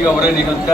ஆன்மீக உரை நிகழ்த்த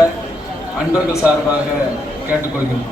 அன்பர்கள் சார்பாக கேட்டுக்கொள்கிறோம்.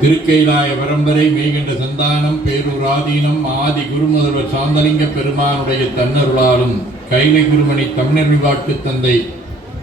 திருக்கைலாய பரம்பரை மெய்கின்ற சந்தானம் பேரூராதீனம் ஆதி குருமுதல்வர் சாந்தலிங்க பெருமானுடைய தன்னருளாலும் கைலை குருமணி தமிழர் விவாட்டு தந்தை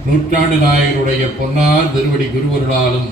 நூற்றாண்டு நாயகருடைய பொன்னார் திருவடி குருவருளாலும்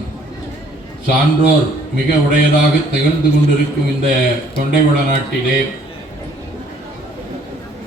சான்றோர் மிக உடையதாக திகழ்ந்து கொண்டிருக்கும் இந்த தொண்டைவள நாட்டிலே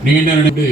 நீண்ட நெடு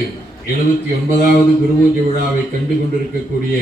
எழுபத்தி ஒன்பதாவது குருபூஜை விழாவை கண்டு கொண்டிருக்கக்கூடிய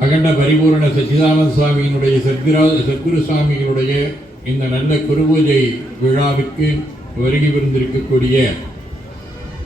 அகண்ட பரிபூரண சச்சிதானந்த சுவாமியினுடைய சத்குரா சத்குரு சுவாமிகளுடைய இந்த நல்ல குருபூஜை விழாவிற்கு வருகை விருந்திருக்கக்கூடிய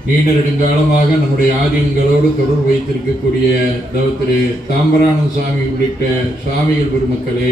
நீண்ட நெடுங்காலமாக நம்முடைய ஆதீனங்களோடு தொடர்பு வைத்திருக்கக்கூடிய தவ திரு தாம்பரானந்த சுவாமி உள்ளிட்ட சுவாமிகள் பெருமக்களே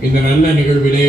இந்த நல்ல நிகழ்விலே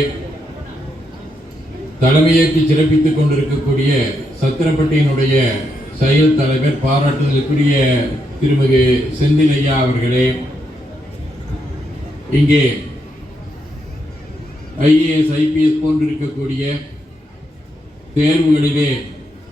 தலைமையேற்று சிறப்பித்துக் கொண்டிருக்கக்கூடிய சத்திரப்பட்டியினுடைய செயல் தலைவர் பாராட்டுதலுக்குரிய திருமதி செந்திலையா அவர்களே இங்கே ஐஏஎஸ் ஐபிஎஸ் போன்றிருக்கக்கூடிய தேர்வுகளிலே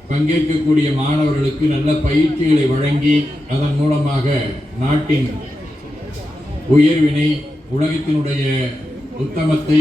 பங்கேற்கக்கூடிய மாணவர்களுக்கு நல்ல பயிற்சிகளை வழங்கி அதன் மூலமாக நாட்டின் உயர்வினை உலகத்தினுடைய உத்தமத்தை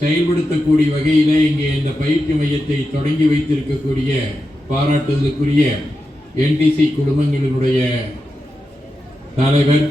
செயல்படுத்தக்கூடிய வகையிலே இங்கே இந்த பயிற்சி மையத்தை தொடங்கி வைத்திருக்கக்கூடிய பாராட்டுதலுக்குரிய என்டிசி குடும்பங்களினுடைய தலைவர்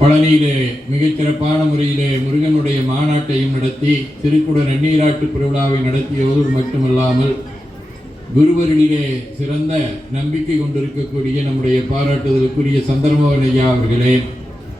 பழனியிலே மிகச்சிறப்பான முறையிலே முருகனுடைய மாநாட்டையும் நடத்தி திருக்குட நன்னீராட்டு பெருவிழாவை நடத்தியதோடு மட்டுமல்லாமல் குருவரிலே சிறந்த நம்பிக்கை கொண்டிருக்கக்கூடிய நம்முடைய பாராட்டுதலுக்குரிய சந்திரமோகன் ஐயா அவர்களே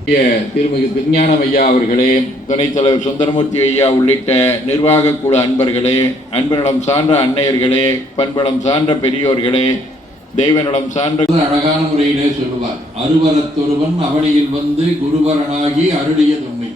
திருமிகு விஞ்ஞானம் ஐயா அவர்களே துணைத் தலைவர் சுந்தரமூர்த்தி ஐயா உள்ளிட்ட நிர்வாக குழு அன்பர்களே அன்பனிடம் சான்ற அன்னையர்களே பண்படம் சான்ற பெரியோர்களே தெய்வனிடம் சான்ற அழகான முறையிலே சொல்லுவார் அருவரத்தொருவன் அவனியில் வந்து குருவரனாகி அருளிய தொன்மை.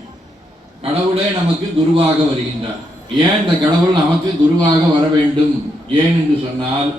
கடவுளே நமக்கு குருவாக வருகின்றார். ஏன் இந்த கடவுள் நமக்கு குருவாக வர வேண்டும்? ஏன் என்று சொன்னால்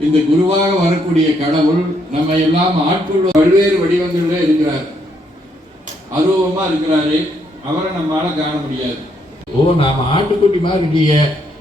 இந்த குருவாக வரக்கூடிய கடவுள் நம்ம எல்லாம் ஆட்கொள்ள பல்வேறு வடிவங்களிலே இருக்கிறார். அருவமா இருக்கிறாரு அவரை நம்மளால் காண முடியாது. ஓ நாம ஆட்டுக்குட்டி மாதிரி இல்லையே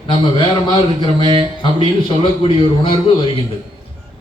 நம்ம வேற மாதிரி இருக்கிறோமே அப்படின்னு சொல்லக்கூடிய ஒரு உணர்வு வருகின்றது.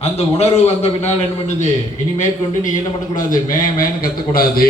அந்த உணர்வு வந்த பின்னால் என்ன பண்ணுது? இனிமேல் கொண்டு நீ என்ன பண்ணக்கூடாது? மே மேன்னு கத்தக்கூடாது.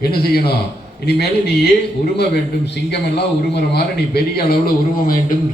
என்ன செய்யணும்? இனிமேல் நீ உரும வேண்டும்? சிங்கம் எல்லாம் உருமுற மாதிரி நீ பெரிய அளவில் உரும வேண்டும்.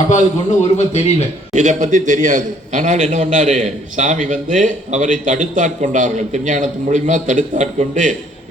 அப்ப அதுக்கு ஒன்றும் உரிமை தெரியல. இதை பத்தி தெரியாது. ஆனால் என்ன பண்ணாரு? சாமி வந்து அவரை தடுத்தாட்கொண்டார்கள். திருஞானத்து மூலியமா தடுத்தாட்கொண்டு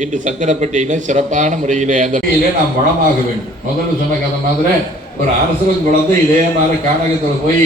இன்று சக்கரப்பட்டியில சிறப்பான முறையிலே அந்த வகையிலே நாம் வளமாக வேண்டும். முதல்ல சொன்ன கதை மாதிரி ஒரு அரசன் குழந்தை இதே மாதிரி கானகத்தில் போய்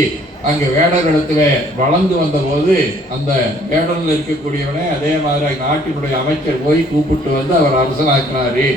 அங்க வேடரிடத்துல வளர்ந்து வந்த போது அந்த வேடரில் இருக்கக்கூடியவனை அதே மாதிரி நாட்டினுடைய அமைச்சர் போய் கூப்பிட்டு வந்து அவர் அரசனாக்கினாரு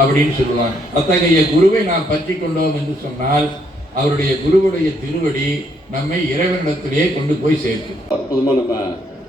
அப்படின்னு சொல்லுவாங்க. அத்தகைய குருவை நாம் பற்றி கொண்டோம் என்று சொன்னால் அவருடைய குருவுடைய திருவடி நம்மை இறைவனிடத்திலேயே கொண்டு போய் சேர்க்கும் அற்புதமாக நம்ம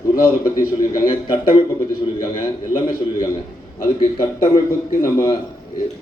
குருநாதரை பற்றி சொல்லியிருக்காங்க கட்டமைப்பை பற்றி சொல்லியிருக்காங்க எல்லாமே சொல்லியிருக்காங்க. அதுக்கு கட்டமைப்புக்கு நம்ம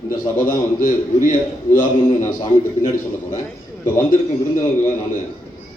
இந்த சபை தான் வந்து உரிய உதாரணம்னு நான் சாமிக்கு பின்னாடி சொல்ல போகிறேன் இப்போ வந்திருக்கும் விருந்தினர்களை நான்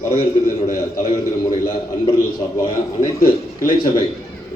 வரவேற்கிறது என்னுடைய தலைவர் திரு முறையில் அன்பர்கள் சார்பாக அனைத்து கிளை சபை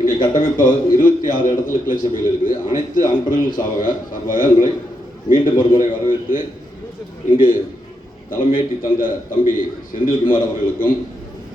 எங்கள் கட்டமைப்பு இருபத்தி ஆறு இடத்துல கிளை சபையில் இருக்குது. அனைத்து அன்பர்கள் சார்பாக சார்பாக உங்களை மீண்டும் ஒரு முறை வரவேற்று இங்கு தலைமையேற்றி தந்த தம்பி செந்தில்குமார் அவர்களுக்கும்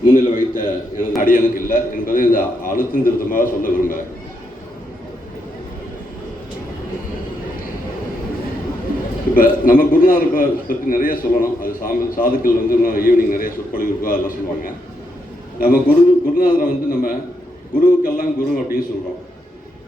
முன்னிலை வைத்த எனது அடியனுக்கு இல்லை என்பதை இந்த அழுத்தம் திருத்தமாக சொல்ல விரும்புகிறேன். இப்போ நம்ம குருநாதர் பற்றி நிறைய சொல்லணும். அது சாமி சாதுக்கள் வந்து இன்னும் ஈவினிங் நிறைய சொற்பொழிவு இருக்கோ அதெல்லாம் சொல்லுவாங்க. நம்ம குரு குருநாதரை வந்து நம்ம குருவுக்கெல்லாம் குரு அப்படின்னு சொல்கிறோம்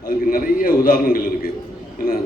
அதுக்கு நிறைய உதாரணங்கள் இருக்குது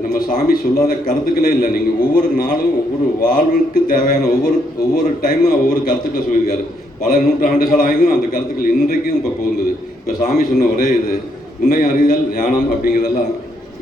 நம்ம சாமி சொல்லாத கருத்துக்களே இல்லை. நீங்கள் ஒவ்வொரு நாளும் ஒவ்வொரு வாழ்வுக்கு தேவையான ஒவ்வொரு ஒவ்வொரு டைமும் ஒவ்வொரு கருத்துக்களை சொல்லியிருக்காரு. பல நூற்றாண்டுகளாயும் அந்த கருத்துக்கள் இன்றைக்கும் இப்போ போகுது இப்போ சாமி சொன்ன ஒரே இது உண்மை அறிதல் ஞானம் அப்படிங்கிறதெல்லாம்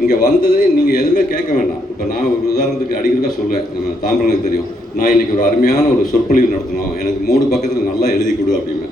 இங்கே வந்ததே நீங்கள் எதுவுமே கேட்க வேண்டாம். இப்போ நான் ஒரு உதாரணத்துக்கு அடிக்கிறதா சொல்லுவேன். நம்ம தாம்பரனுக்கு தெரியும். நான் இன்றைக்கி ஒரு அருமையான ஒரு சொற்பொழிவு நடத்தணும். எனக்கு மூணு பக்கத்தில் நல்லா எழுதி கொடு அப்படின்னு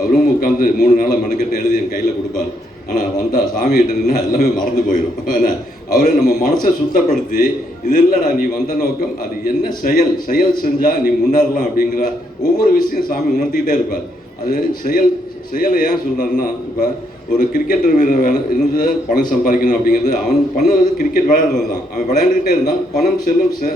அவரும் உட்காந்து மூணு நாளாக மெனக்கெட்டு எழுதி என் கையில் கொடுப்பாரு. ஆனால் வந்தால் சாமிகிட்ட நின்று எல்லாமே மறந்து போயிடும் ஏன்னா அவரே நம்ம மனசை சுத்தப்படுத்தி இது இல்லைடா நீ வந்த நோக்கம் அது என்ன செயல்? செயல் செஞ்சால் நீ முன்னேறலாம் அப்படிங்கிற ஒவ்வொரு விஷயம் சாமி உணர்த்திக்கிட்டே இருப்பார். அது செயல் செயலை ஏன் சொல்கிறாருன்னா இப்போ ஒரு கிரிக்கெட்டர் வீரர் வேலை இருந்து பணம் சம்பாதிக்கணும் அப்படிங்கிறது அவன் பண்ணுவது கிரிக்கெட் விளையாடுறது தான். அவன் விளையாண்டுக்கிட்டே இருந்தால் பணம் செல்லும் சே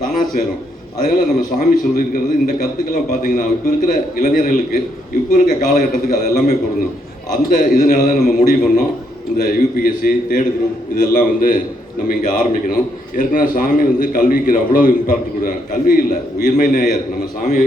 தானாக சேரும். அதனால நம்ம சாமி சொல்லியிருக்கிறது இந்த கருத்துக்கெல்லாம் பார்த்தீங்கன்னா இப்போ இருக்கிற இளைஞர்களுக்கு இப்போ இருக்க காலகட்டத்துக்கு அது எல்லாமே பொருந்தும். அந்த இதனால தான் நம்ம முடிவு பண்ணோம். இந்த யூபிஎஸ்சி தேர்டு குரூப் இதெல்லாம் வந்து நம்ம இங்கே ஆரம்பிக்கணும். ஏற்கனவே சாமி வந்து கல்விக்கு அவ்வளோ இம்பார்ட் கொடுக்குறாங்க கல்வி இல்லை உயிர்மை நேயர். நம்ம சாமி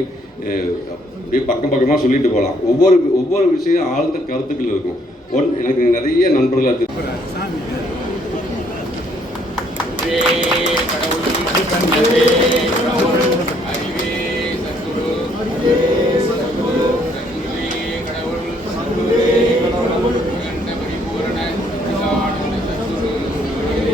அப்படியே பக்கம் பக்கமாக சொல்லிட்டு போகலாம் ஒவ்வொரு ஒவ்வொரு விஷயம் ஆழ்ந்த கருத்துக்கள் இருக்கும். ஒன் எனக்கு நிறைய நண்பர்களாக இருக்கு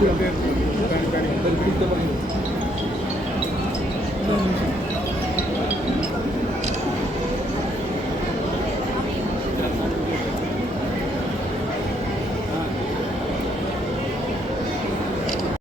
దాని